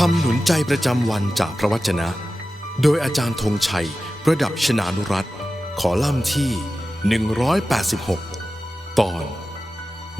คำหนุนใจประจำวันจากพระวจนะ โดยอาจารย์ธงชัย ประดับชนานุรัตขอล่ำที่ 186 ตอน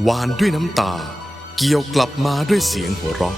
วานด้วยน้ำตา เกี่ยวกลับมาด้วยเสียงหัวเราะ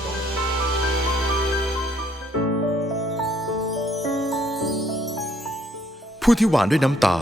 ผู้ที่หวานด้วยน้ำตา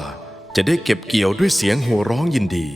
จะได้เก็บเกี่ยวด้วยเสียงโห่ร้องยินดี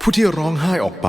ผู้ที่ร้องไห้ออกไป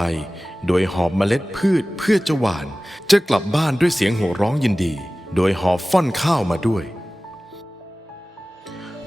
โดยหอบเมล็ดพืชเพื่อจะหวาน จะกลับบ้านด้วยเสียงโห่ร้องยินดี โดยหอบฟ่อนข้าวมาด้วย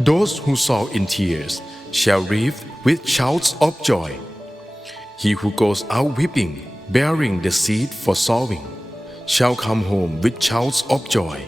Those who sow in tears shall reap with shouts of joy. He who goes out weeping, bearing the seed for sowing, shall come home with shouts of joy,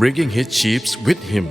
bringing his sheep with him.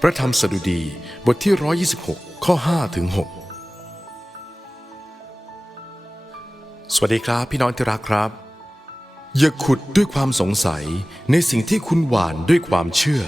พระธรรมสดุดีบทที่ 126 ข้อ 5 ถึง 6 สวัสดีครับ พี่น้องที่รักครับ อย่าขุดด้วยความสงสัยในสิ่งที่คุณหวานด้วยความเชื่อ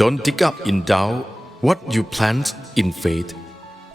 Don't dig up in doubt what you plant in faith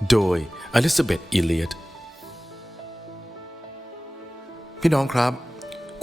โดยอลิซาเบธอิเลียตพี่น้องครับ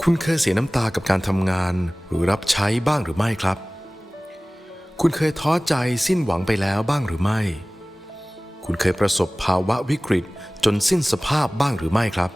คุณเคยเสียน้ำตากับการทำงานหรือรับใช้บ้างหรือไม่ครับ คุณเคยท้อใจสิ้นหวังไปแล้วบ้างหรือไม่ คุณเคยประสบภาวะวิกฤตจนสิ้นสภาพบ้างหรือไม่ครับ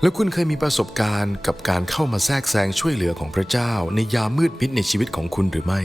แล้วคุณเคยมีประสบการณ์กับการเข้ามาแทรกแซงช่วยเหลือของพระเจ้าในยามมืดมิดในชีวิตของคุณหรือไม่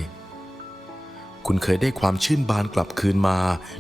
คุณเคยได้ความชื่นบานกลับคืนมา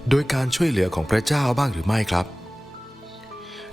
โดยการช่วยเหลือของพระเจ้าบ้างหรือไม่ครับ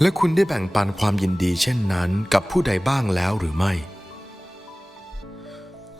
และคุณได้แบ่งปันความยินดีเช่นนั้นกับผู้ใดบ้างแล้วหรือไม่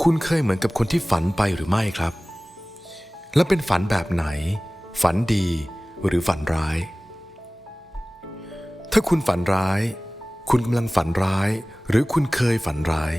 คุณเคยเหมือนกับคนที่ฝันไปหรือไม่ครับ และเป็นฝันแบบไหน ฝันดีหรือฝันร้าย ถ้าคุณฝันร้าย คุณกำลังฝันร้าย หรือคุณเคยฝันร้าย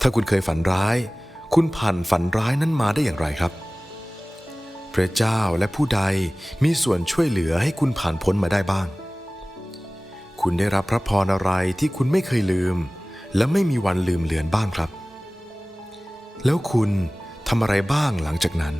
ถ้าคุณเคยฝันร้าย คุณผ่านฝันร้ายนั้นมาได้อย่างไรครับ พระเจ้าและผู้ใดมีส่วนช่วยเหลือให้คุณผ่านพ้นมาได้บ้าง คุณได้รับพระพรอะไรที่คุณไม่เคยลืม และไม่มีวันลืมเลือนบ้างครับ แล้วคุณทำอะไรบ้างหลังจากนั้น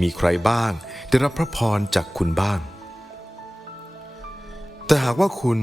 มีใครบ้างได้รับพระพรจากคุณบ้าง แต่หากว่าคุณ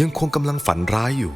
ยังคงกำลังฝันร้ายอยู่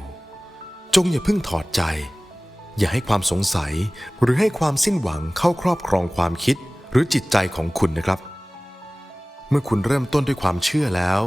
จงอย่าเพิ่งถอดใจ อย่าให้ความสงสัยหรือให้ความสิ้นหวังเข้าครอบครองความคิดหรือจิตใจของคุณนะครับ เมื่อคุณเริ่มต้นด้วยความเชื่อแล้ว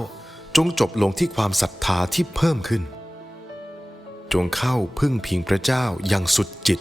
จงจบลงที่ความศรัทธาที่เพิ่มขึ้น จงเข้าพึ่งพิงพระเจ้าอย่างสุดจิต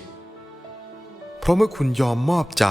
เพราะเมื่อคุณยอมมอบใจ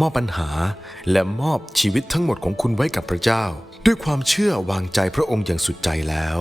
มอบปัญหา และมอบชีวิตทั้งหมดของคุณไว้กับพระเจ้า ด้วยความเชื่อวางใจพระองค์อย่างสุดใจแล้ว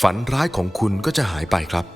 ฝันร้ายของคุณก็จะหายไปครับ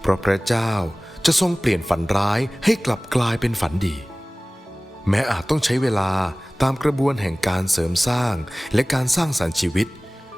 เพราะพระเจ้าจะทรงเปลี่ยนฝันร้ายให้กลับกลายเป็นฝันดี แม้อาจต้องใช้เวลาตามกระบวนแห่งการเสริมสร้างและการสร้างสรรค์ชีวิต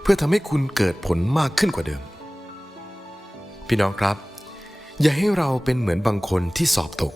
เพื่อทำให้คุณเกิดผลมากขึ้นกว่าเดิม พี่น้องครับ อย่าให้เราเป็นเหมือนบางคนที่สอบตก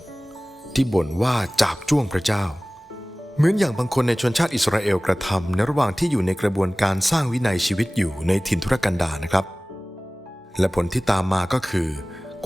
ที่บ่นว่าจากจ้วงพระเจ้า เหมือนอย่างบางคนในชนชาติอิสราเอลกระทำในระหว่างที่อยู่ในกระบวนการสร้างวินัยชีวิตอยู่ในถิ่นทุรกันดารนะครับ และผลที่ตามมาก็คือ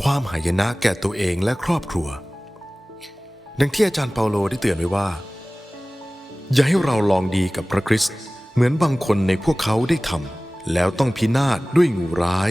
ความหายนะแก่ตัวเองและครอบครัว ดังที่อาจารย์เปาโลได้เตือนไว้ว่า อย่าให้เราลองดีกับพระคริสต์เหมือนบางคนในพวกเขาได้ทำแล้วต้องพินาศด้วยงูร้าย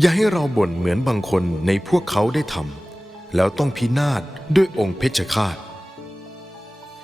อย่าให้เราบ่นเหมือนบางคนในพวกเขาได้ทำ แล้วต้องพินาศด้วยองค์เพชฌฆาต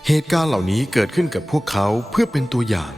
เหตุการณ์เหล่านี้เกิดขึ้นกับพวกเขาเพื่อเป็นตัวอย่าง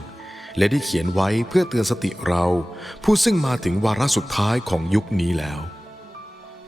และได้เขียนไว้เพื่อเตือนสติเรา ผู้ซึ่งมาถึงวาระสุดท้ายของยุคนี้แล้ว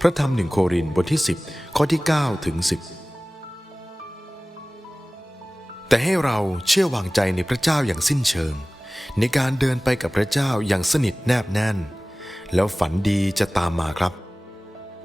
พระธรรมหนึ่งโครินบทที่ 10 ข้อที่ 9 ถึง 10 แต่ให้เราเชื่อวางใจในพระเจ้าอย่างสิ้นเชิง ในการเดินไปกับพระเจ้าอย่างสนิทแนบแน่น แล้วฝันดีจะตามมาครับ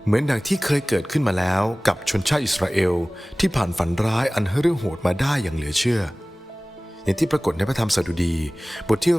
เหมือนดังที่เคยเกิดขึ้นมาแล้วกับชนชาติอิสราเอลที่ผ่านฝันร้ายอันเรื่องโหดมาได้อย่างเหลือเชื่อ อย่างที่ปรากฏในพระธรรมสดุดีบทที่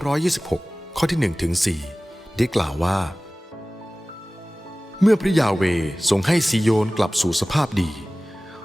126 ข้อที่1ถึง4ได้กล่าวว่า เมื่อพระยาเวทรงให้ซีโยนกลับสู่สภาพดี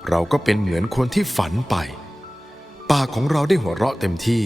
เราก็เป็นเหมือนคนที่ฝันไป ปากของเราได้หัวเราะเต็มที่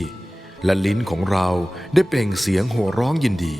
และลิ้นของเราได้เปล่งเสียงโห่ร้องยินดี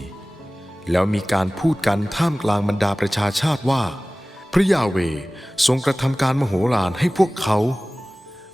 แล้วมีการพูดกันท่ามกลางบรรดาประชาชาติว่า พระยาเวทรงกระทำการมโหฬารให้พวกเขา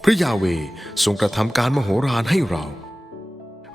พระยาเวทรงกระทำการมโหฬารให้เรา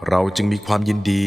เราจึงมีความยินดี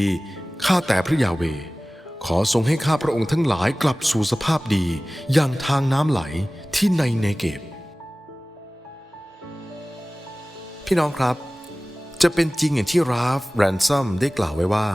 ข้าแต่พระยาเวขขอทรงให้ข้าพระองค์ทั้งหลายกลับสู่สภาพดีอย่างทางน้ำไหลที่ในเนเกบพี่น้องครับ จะเป็นจริงอย่างที่ราฟแรนซัมได้กล่าวไว้ว่า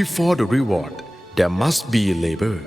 before the reward there must be labor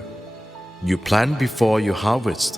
you plant before you harvest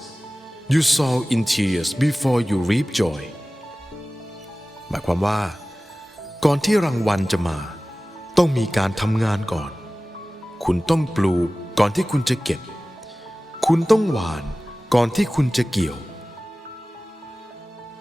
you sow in tears before you reap joy หมายความว่า ก่อนที่รางวัลจะมา ต้องมีการทำงานก่อน คุณต้องปลูกก่อนที่คุณจะเก็บ คุณต้องหวานก่อนที่คุณจะเกี่ยว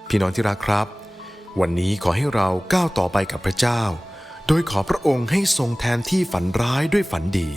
พี่น้องที่รักครับ วันนี้ขอให้เราก้าวต่อไปกับพระเจ้า โดยขอพระองค์ให้ทรงแทนที่ฝันร้ายด้วยฝันดี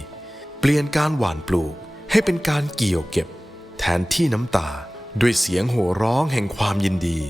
เปลี่ยนการหว่านปลูกให้เป็นการเกี่ยวเก็บ แทนที่น้ำตาด้วยเสียงโห่ร้องแห่งความยินดี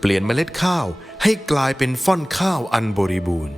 เปลี่ยนเมล็ดข้าวให้กลายเป็นฟ่อนข้าวอันบริบูรณ์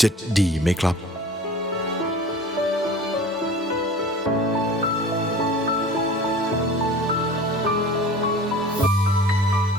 จะดีไหมครับ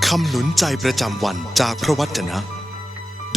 คำหนุนใจประจำวันจากพระวจนะ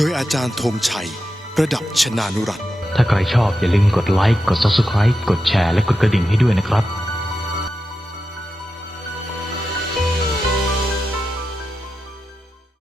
โดยอาจารย์ธงชัย ประดับชนานุรัตน์ถ้าใครชอบอย่าลืมกดไลค์ กด Subscribe กดแชร์และกดกระดิ่งให้ด้วยนะครับ